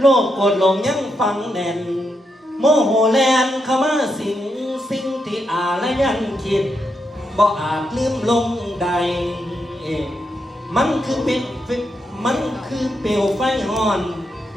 โลกโกรธหลงยังฟังแน่น โมโหแลนเข้ามาสิงสิ่งที่อาและยังคิดบ่อาจลืมลงใด มันคือเป็นมันคือเปลวไฟห่อน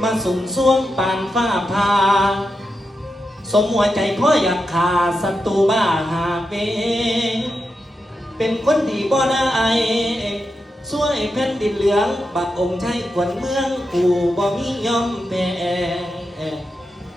มาสุ่มซ่วงปานฟ้าพา สมหัวใจพ่ออยากขาศัตรูบ้าหาเป เป็นคนดีบ่ได้ แผ่นดินเหลือง บักองค์ชัยขวัญเมืองกูบ่มียอมแพ้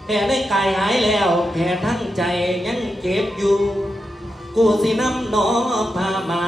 แพ้ได้กายหายแล้วแพ้ทั้งใจยังเจ็บอยู่ กูสินำหนอพามา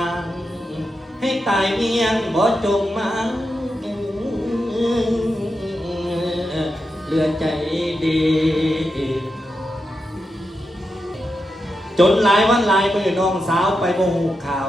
ให้ตายเมียงบ่จงมาเลือใจดี จนหลายวันหลายมือน้องสาวไปโมหูข่าว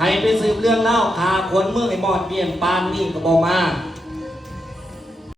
ให้ไปสืบเรื่องเล่าข่าคนเมืองไอ้มอดเบียนปานนี่ก็บอกมา